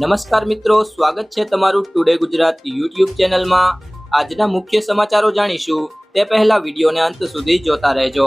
નમસ્કાર મિત્રો, સ્વાગત છે તમારું ટુડે ગુજરાત યુટ્યુબ ચેનલમાં. આજના મુખ્ય સમાચારો જાણીશું. તે પહેલા વિડીયોને અંત સુધી જોતા રહેજો.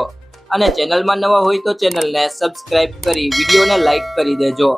અને ચેનલમાં નવા હોય તો ચેનલને સબસ્ક્રાઇબ કરી વિડીયોને લાઈક કરી દેજો.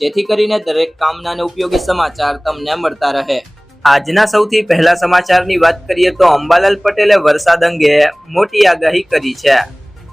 જેથી કરીને દરેક કામના ઉપયોગી સમાચાર તમને મળતા રહે. આજના સૌથી પહેલા સમાચારની વાત કરીએ તો અંબાલાલ પટેલે વરસાદ અંગે મોટી આગાહી કરી છે.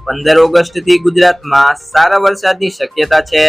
પંદર ઓગસ્ટથી ગુજરાતમાં સારા વરસાદની શક્યતા છે.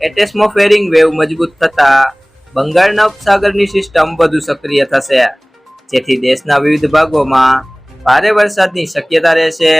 એટેસ્મોફેરિંગ વેવ મજબૂત થતા બંગાળના ઉપસાગરની સિસ્ટમ વધુ સક્રિય થશે. જેથી દેશના વિવિધ ભાગોમાં ભારે વરસાદની શક્યતા રહેશે.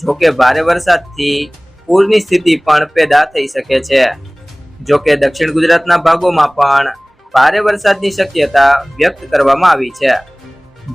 જોકે ભારે વરસાદથી પૂરની સ્થિતિ પણ પેદા થઈ શકે છે. જોકે દક્ષિણ ગુજરાતના ભાગોમાં પણ ભારે વરસાદની શક્યતા વ્યક્ત કરવામાં આવી છે.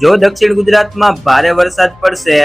જો દક્ષિણ ગુજરાતમાં ભારે વરસાદ પડશે,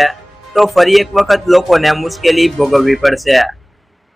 તો ફરી એક વખત લોકોને મુશ્કેલી ભોગવવી પડશે.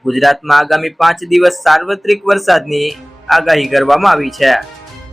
ગુજરાતમાં આગામી પાંચ દિવસ સાર્વત્રિક વરસાદની આગાહી કરવામાં આવી છે.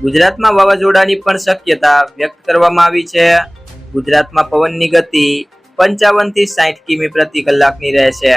ગુજરાતમાં વાવાઝોડાની પણ શક્યતા વ્યક્ત કરવામાં આવી છે. ગુજરાતમાં પવનની ગતિ પંચાવનથી સાઠ કિમી પ્રતિ કલાકની રહેશે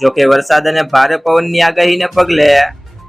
જોકે વરસાદ અને ભારે પવનની આગાહીને પગલે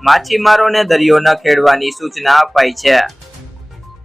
માછીમારોને દરિયો ન ખેડવાની સૂચના અપાઈ છે.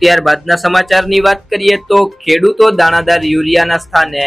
ત્યારબાદના સમાચારની વાત કરીએ તો ખેડૂતો દાણાદાર યુરિયાના સ્થાને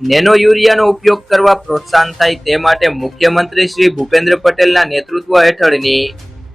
નેનો યુરિયાનો ઉપયોગ કરવા પ્રોત્સાહન થાય તે માટે મુખ્યમંત્રી શ્રી ભૂપેન્દ્ર પટેલના નેતૃત્વ હેઠળની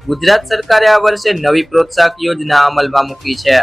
ગુજરાત સરકારે આ વર્ષે નવી પ્રોત્સાહક યોજના અમલમાં મૂકી છે.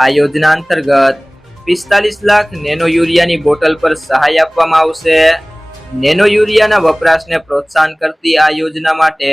આ યોજના અંતર્ગત પિસ્તાલીસ લાખ નેનો યુરિયાની બોટલ પર સહાય આપવામાં આવશે. નેનો યુરિયાના વપરાશને પ્રોત્સાહન કરતી આ યોજના માટે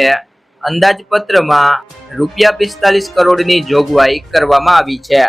અંદાજપત્રમાં રૂપિયા પિસ્તાલીસ કરોડની જોગવાઈ કરવામાં આવી છે.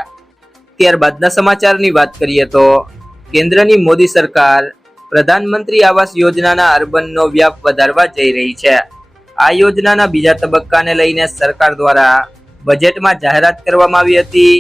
ત્યારબાદના સમાચારની વાત કરીએ તો કેન્દ્રની મોદી સરકાર પ્રધાનમંત્રી આવાસ યોજનાના અર્બનનો વ્યાપ વધારવા જઈ રહી છે. આ યોજનાના બીજા તબક્કાને લઈને સરકાર દ્વારા બજેટમાં જાહેરાત કરવામાં આવી હતી.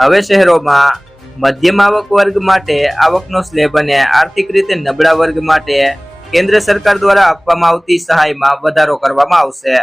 હવે શહેરોમાં મધ્યમ આવક વર્ગ માટે આવકનો સ્લેબ અને આર્થિક રીતે નબળા વર્ગ માટે કેન્દ્ર સરકાર દ્વારા આપવામાં આવતી સહાયમાં વધારો કરવામાં આવશે.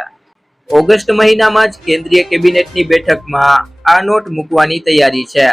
ઓગસ્ટ મહિનામાં જ કેન્દ્રીય કેબિનેટની બેઠકમાં આ નોટ મૂકવાની તૈયારી છે.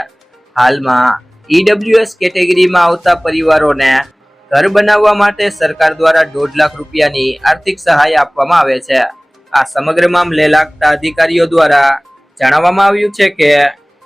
હાલમાં ઈડબ્લ્યુએસ કેટેગરીમાં આવતા પરિવારોને ઘર બનાવવા માટે સરકાર દ્વારા દોઢ લાખ રૂપિયાની આર્થિક સહાય આપવામાં આવે છે. આ સમગ્ર મામલે લાગતા અધિકારીઓ દ્વારા જણાવવામાં આવ્યું છે કે,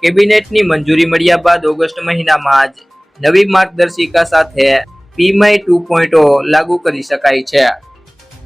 કેબિનેટની મંજૂરી મળ્યા બાદ ઓગસ્ટ મહિનામાં જ નવી માર્ગદર્શિકા સાથે પીમઈ ટુ પોઈન્ટ લાગુ કરી શકાય છે.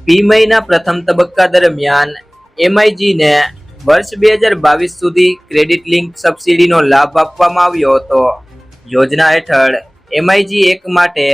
પીમઈના પ્રથમ તબક્કા દરમિયાન એમઆઈજીને વર્ષ બે હજાર બાવીસ સુધી ક્રેડિટ લિંક સબસિડીનો લાભ આપવામાં આવ્યો હતો. યોજના હેઠળ એમઆઈજી એક માટે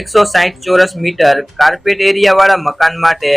એકસો સાઠ ચોરસ મીટર કાર્પેટ એરિયાવાળા મકાન માટે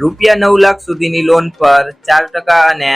રૂપિયા નવ લાખ સુધીની લોન પર ચાર ટકા અને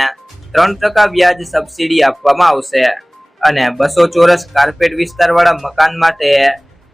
ત્રણ ટકા વ્યાજ સબસિડી આપવામાં આવશે. અને બસો ચોરસ કાર્પેટ વિસ્તારવાળા મકાન માટે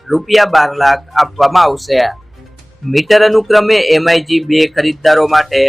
રૂપિયા બાર લાખ આપવામાં આવશે. મીટર અનુક્રમે એમઆઈજી બે ખરીદદારો માટે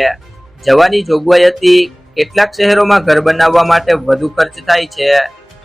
જવાની જોગવાઈ હતી. કેટલાક શહેરોમાં ઘર બનાવવા માટે વધુ ખર્ચ થાય છે.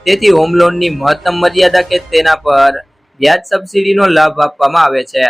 તેથી હોમ લોનની મહત્તમ મર્યાદા કે તેના પર વ્યાજ સબસિડીનો લાભ આપવામાં આવે છે.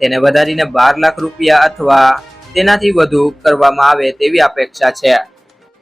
તેને વધારીને બાર લાખ રૂપિયા અથવા તેનાથી વધુ કરવામાં આવે તેવી અપેક્ષા છે.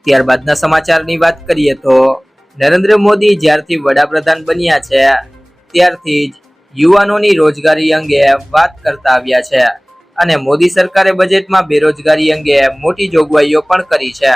ત્યારબાદના સમાચારની વાત કરીએ તો નરેન્દ્ર મોદી જ્યારથી વડાપ્રધાન બન્યા છે, ત્યારથી જ યુવાનોની રોજગારી અંગે વાત કરતા આવ્યા છે અને મોદી સરકારે બજેટમાં બેરોજગારી અંગે મોટી જોગવાઈઓ પણ કરી છે.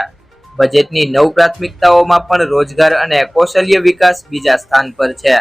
બજેટની નવ પ્રાથમિકતાઓમાં પણ રોજગાર અને કૌશલ્ય વિકાસ બીજા સ્થાન પર છે.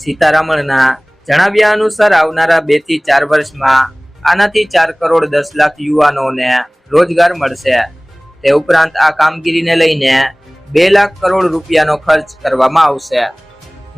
સીતારામણના જણાવ્યા અનુસાર આવનારા બેથી ચાર વર્ષમાં આનાથી ચાર કરોડ દસ લાખ યુવાનોને રોજગાર મળશે. તે ઉપરાંત આ કામગીરીને લઈને બે લાખ કરોડ રૂપિયાનો ખર્ચ કરવામાં આવશે.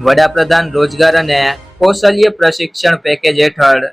વડાપ્રધાન રોજગાર અને કૌશલ્ય પ્રશિક્ષણ પેકેજ હેઠળ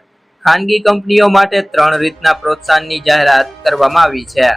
ખાનગી કંપનીઓ માટે ત્રણ રીતના પ્રોત્સાહનની જાહેરાત કરવામાં આવી છે.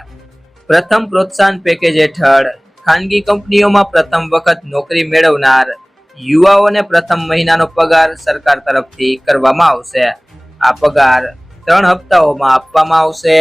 પ્રથમ પ્રોત્સાહન પેકેજ હેઠળ ખાનગી કંપનીઓમાં પ્રથમ વખત નોકરી મેળવનાર યુવાઓને પ્રથમ મહિનાનો પગાર સરકાર તરફથી કરવામાં આવશે. આ પગાર ત્રણ હપ્તાઓમાં આપવામાં આવશે.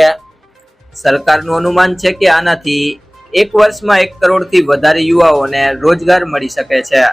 સરકારનું અનુમાન છે કે આનાથી એક વર્ષમાં એક કરોડથી વધારે યુવાઓને રોજગાર મળી શકે છે.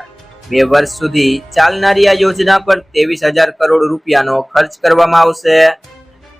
બે વર્ષ સુધી ચાલનારી આ યોજના પર ત્રેવીસ હજાર કરોડ રૂપિયાનો ખર્ચ કરવામાં આવશે.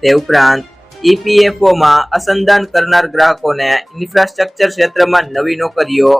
તે ઉપરાંત ઈપીએફઓમાં અસંધાન કરનાર ગ્રાહકોને ઇન્ફ્રાસ્ટ્રક્ચર ક્ષેત્રમાં નવી નોકરીઓ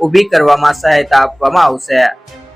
ઊભી કરવામાં સહાયતા આપવામાં આવશે.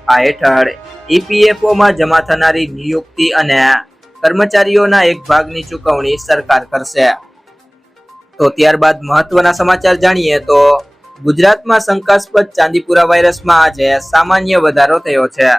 આ હેઠળ ઈપીએફઓમાં જમા થનારી નિયુક્તિ અને કર્મચારીઓના એક ભાગની ચૂકવણી સરકાર કરશે. તો ત્યારબાદ મહત્વના સમાચાર જાણીએ તો ગુજરાતમાં શંકાસ્પદ ચાંદીપુરા વાયરસમાં આજે સામાન્ય વધારો થયો છે.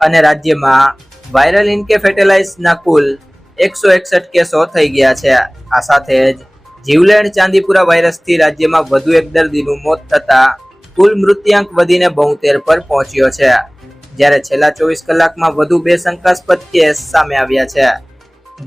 અને રાજ્યમાં વાયરલ ઇન્કેફેટેલાઇસના કુલ એકસો એકસઠ કેસો થઈ ગયા છે. આ સાથે જ જીવલેણ ચાંદીપુરા વાયરસથી રાજ્યમાં વધુ એક દર્દીનું મોત થતા કુલ મૃત્યાંક વધીને બોતેર પર પહોંચ્યો છે. જ્યારે છેલ્લા ચોવીસ કલાકમાં વધુ બે શંકાસ્પદ કેસ સામે આવ્યા છે.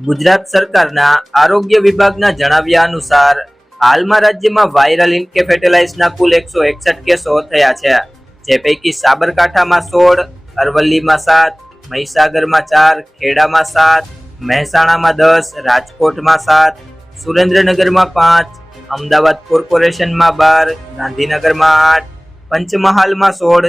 ગુજરાત સરકારના આરોગ્ય વિભાગના જણાવ્યા અનુસાર, હાલમાં રાજ્યમાં વાયરલ ઇન્કેફેટેલાઇસના કુલ એકસો એકસઠ કેસો થયા છે. જે પૈકી સાબરકાંઠામાં સોળ, અરવલ્લીમાં સાત, મહીસાગરમાં ચાર, ખેડામાં સાત મહેસાણામાં દસ, રાજકોટમાં સાત, સુરેન્દ્રનગરમાં પાંચ, અમદાવાદ કોર્પોરેશનમાં બાર, ગાંધીનગરમાં આઠ, પંચમહાલમાં સોળ,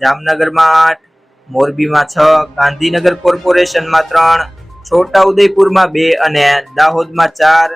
જામનગરમાં આઠ, મોરબીમાં છ, ગાંધીનગર કોર્પોરેશનમાં ત્રણ, છોટાઉદેપુરમાં બે અને દાહોદમાં ચાર,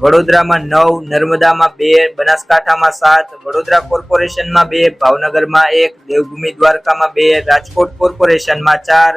વડોદરામાં નવ, નર્મદામાં બે, બનાસકાંઠામાં સાત, વડોદરા કોર્પોરેશનમાં બે, ભાવનગરમાં એક, દેવભૂમિ દ્વારકામાં બે, રાજકોટ કોર્પોરેશનમાં ચાર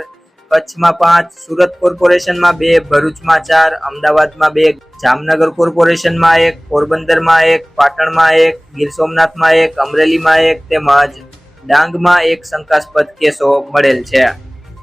કચ્છમાં પાંચ, સુરત કોર્પોરેશનમાં બે, ભરૂચમાં ચાર, અમદાવાદમાં બે, જામનગર કોર્પોરેશનમાં એક, પોરબંદરમાં એક, પાટણમાં એક, ગીર સોમનાથમાં એક, અમરેલીમાં એક તેમજ ડાંગમાં એક શંકાસ્પદ કેસો મળેલ છે.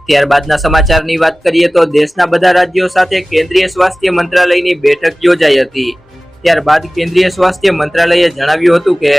ત્યારબાદના સમાચારની વાત કરીએ તો દેશના બધા રાજ્યો સાથે કેન્દ્રીય સ્વાસ્થ્ય મંત્રાલયની બેઠક યોજાઈ હતી. ત્યારબાદ કેન્દ્રીય સ્વાસ્થ્ય મંત્રાલયે જણાવ્યું હતું કે,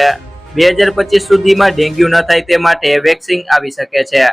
બે હજાર પચીસ સુધીમાં ડેન્ગ્યુ ન થાય તે માટે વેક્સિન આવી શકે છે.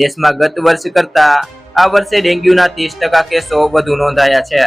દેશમાં ગત વર્ષ કરતા આ વર્ષે ડેન્ગ્યુના ત્રીસ ટકા કેસો વધુ નોંધાયા છે.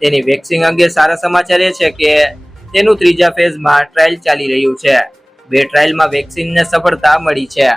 તેની વેક્સિન અંગે સારા સમાચાર એ છે કે તેનું ત્રીજા ફેઝમાં ટ્રાયલ ચાલી રહ્યું છે. બે ટ્રાયલમાં વેક્સિનને સફળતા મળી છે.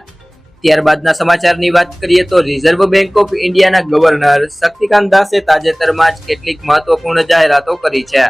ત્યારબાદના સમાચારની વાત કરીએ તો રિઝર્વ બેંક ઓફ ઇન્ડિયાના ગવર્નર શક્તિકાંત દાસે તાજેતરમાં જ કેટલીક મહત્વપૂર્ણ જાહેરાતો કરી છે,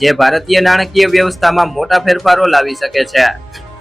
જે ભારતીય નાણાકીય વ્યવસ્થામાં મોટા ફેરફારો લાવી શકે છે.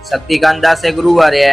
શક્તિકાંત દાસે ગુરુવારે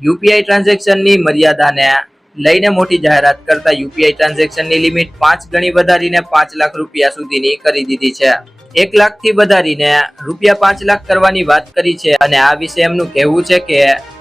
યુપીઆઈ ટ્રાન્ઝેક્શનની મર્યાદાને લઈને મોટી જાહેરાત કરતા યુપીઆઈ ટ્રાન્ઝેક્શનની લિમિટ પાંચ ગણી વધારીને પાંચ લાખ રૂપિયા સુધીની કરી દીધી છે. એક લાખથી વધારીને રૂપિયા પાંચ લાખ કરવાની વાત કરી છે અને આ વિશે એમનું કહેવું છે કે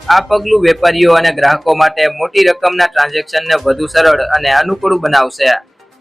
આ પગલું વેપારીઓ અને ગ્રાહકો માટે મોટી રકમના ટ્રાન્ઝેક્શનને વધુ સરળ અને અનુકૂળ બનાવશે.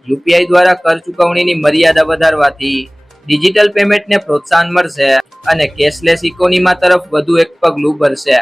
યુપીઆઈ દ્વારા કર ચૂકવણીની મર્યાદા વધારવાથી ડિજિટલ પેમેન્ટને પ્રોત્સાહન મળશે અને કેશલેસ ઇકોનોમી તરફ વધુ એક પગલું ભરશે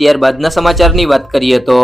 ત્યારબાદના સમાચારની વાત કરીએ તો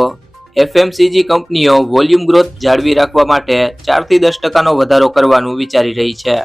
એફએમસીજી કંપનીઓ વોલ્યુમ ગ્રોથ જાળવી રાખવા માટે ચારથી દસ ટકાનો વધારો કરવાનું વિચારી રહી છે.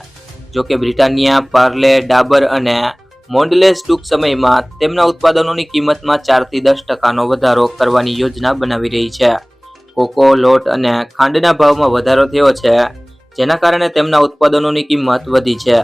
જોકે બ્રિટાનિયા, પાર્લે, ડાબર અને મોન્ડલેસ ટૂંક સમયમાં તેમના ઉત્પાદનોની કિંમતમાં ચારથી દસ ટકાનો વધારો કરવાની યોજના બનાવી રહી છે. કોકો, લોટ અને ખાંડના ભાવમાં વધારો થયો છે, જેના કારણે તેમના ઉત્પાદનોની કિંમત વધી છે.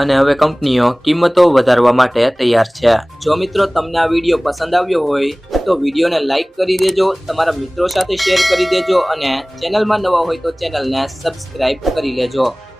અને હવે કંપનીઓ કિંમતો વધારવા માટે તૈયાર છે. જો મિત્રો તમને આ વીડિયો પસંદ આવ્યો હોય, તો વિડીયોને લાઈક કરી દેજો, તમારા મિત્રો સાથે શેર કરી દેજો અને ચેનલમાં નવા હોય તો ચેનલને સબસ્ક્રાઇબ કરી લેજો.